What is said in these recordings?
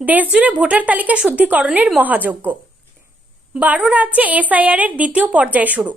দেশজুড়ে ভোটার তালিকা শুদ্ধিকরণের মহাযজ্ঞ। বারো রাজ্যে এসআইআর এর দ্বিতীয় পর্যায় শুরু।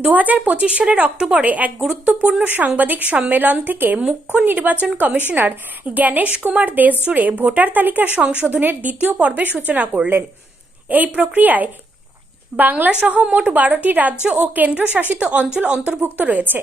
দু হাজার পঁচিশ সালের অক্টোবরে এক গুরুত্বপূর্ণ সাংবাদিক সম্মেলন থেকে মুখ্য নির্বাচন কমিশনার জ্ঞানেশ কুমার দেশজুড়ে ভোটার তালিকা সংশোধনের দ্বিতীয় পর্বে সূচনা করলেন। এই প্রক্রিয়ায় বাংলা সহ মোট বারোটি রাজ্য ও কেন্দ্রশাসিত অঞ্চল অন্তর্ভুক্ত রয়েছে।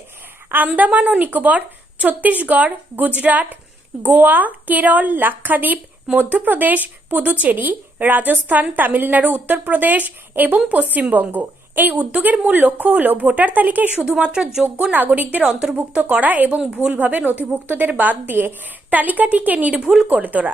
আন্দামান ও নিকোবর, ছত্তিশগড়, গুজরাট, গোয়া, কেরল, লাক্ষাদ্বীপ মধ্যপ্রদেশ, পুদুচেরি, রাজস্থান, তামিলনাড়ু, উত্তরপ্রদেশ এবং পশ্চিমবঙ্গ। এই উদ্যোগের মূল লক্ষ্য হল ভোটার তালিকায় শুধুমাত্র যোগ্য নাগরিকদের অন্তর্ভুক্ত করা এবং ভুলভাবে নথিভুক্তদের বাদ দিয়ে তালিকাটিকে নির্ভুল করে তোলা।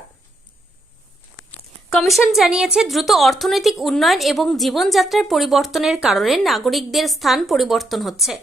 কমিশন জানিয়েছে, দ্রুত অর্থনৈতিক উন্নয়ন এবং জীবনযাত্রার পরিবর্তনের কারণে নাগরিকদের স্থান পরিবর্তন হচ্ছে।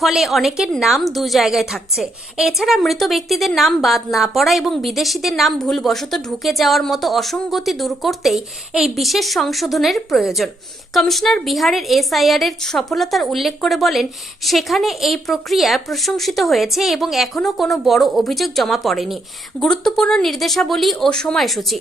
ফলে অনেকের নাম দু জায়গায় থাকছে। এছাড়া মৃত ব্যক্তিদের নাম বাদ না পড়া এবং বিদেশিদের নাম ভুলবশত ঢুকে যাওয়ার মতো অসঙ্গতি দূর করতেই এই বিশেষ সংশোধনের প্রয়োজন। কমিশনার বিহারের এসআইআর এর সফলতার উল্লেখ করে বলেন, সেখানে এই প্রক্রিয়া প্রশংসিত হয়েছে এবং এখনও কোনো বড় অভিযোগ জমা পড়েনি। গুরুত্বপূর্ণ নির্দেশাবলী ও সময়সূচি।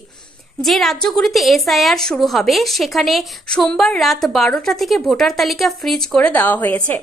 যে রাজ্যগুলিতে এসআইআর শুরু হবে, সেখানে সোমবার রাত বারোটা থেকে ভোটার তালিকা ফ্রিজ করে দেওয়া হয়েছে।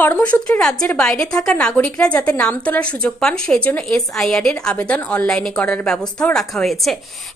কর্মসূত্রে রাজ্যের বাইরে থাকা নাগরিকরা যাতে নাম তোলার সুযোগ পান সেই জন্য এসআইআর এর আবেদন অনলাইনে করার ব্যবস্থাও রাখা হয়েছে।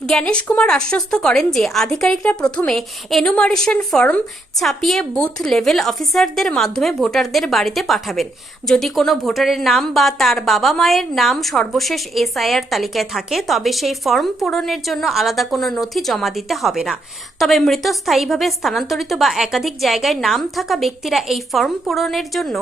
জ্ঞানেশ কুমার আশ্বস্ত করেন যে, আধিকারিকরা প্রথমে এনুমারেশন ফর্ম ছাপিয়ে বুথ লেভেল অফিসারদের মাধ্যমে ভোটারদের বাড়িতে পাঠাবেন। যদি কোনো ভোটারের নাম বা তার বাবা মায়ের নাম সর্বশেষ এসআইআর তালিকায় থাকে, তবে সেই ফর্ম পূরণের জন্য আলাদা কোনো নথি জমা দিতে হবে না। তবে মৃত স্থায়ীভাবে স্থানান্তরিত বা একাধিক জায়গায় নাম থাকা ব্যক্তিরা এই ফর্ম পূরণের জন্য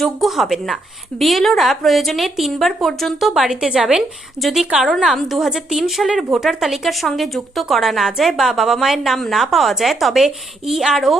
যোগ্য হবেন না। বিএলওরা প্রয়োজনে তিনবার পর্যন্ত বাড়িতে যাবেন। যদি কারও নাম দু হাজার তিন সালের ভোটার তালিকার সঙ্গে যুক্ত করা না যায় বা বাবা মায়ের নাম না পাওয়া যায়, তবে ইআরও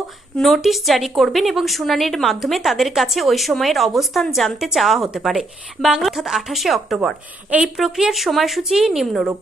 নোটিশ জারি করবেন এবং শুনানির মাধ্যমে তাদের কাছে ওই সময়ের অবস্থান জানতে চাওয়া হতে পারে। বাংলা অর্থাৎ আঠাশে অক্টোবর। এই প্রক্রিয়ার সময়সূচি নিম্নরূপ।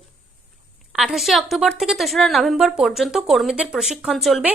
আঠাশে অক্টোবর থেকে তেসরা নভেম্বর পর্যন্ত কর্মীদের প্রশিক্ষণ চলবে।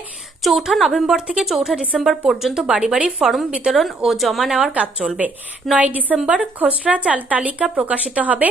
চৌঠা নভেম্বর থেকে চৌঠা ডিসেম্বর পর্যন্ত বাড়ি বাড়ি ফর্ম বিতরণ ও জমা নেওয়ার কাজ চলবে। নয় ডিসেম্বর খসড়া তালিকা প্রকাশিত হবে।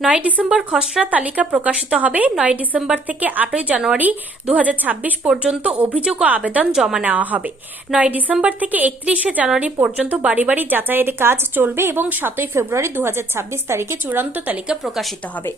নয় ডিসেম্বর খসড়া তালিকা প্রকাশিত হবে। নয় ডিসেম্বর থেকে আটই জানুয়ারি দু হাজার ছাব্বিশ পর্যন্ত অভিযোগ ও আবেদন জমা নেওয়া হবে। নয় ডিসেম্বর থেকে একত্রিশে জানুয়ারি পর্যন্ত বাড়ি বাড়ি যাচাইয়ের কাজ চলবে এবং সাতই ফেব্রুয়ারি দু হাজার ছাব্বিশ তারিখে চূড়ান্ত তালিকা প্রকাশিত হবে।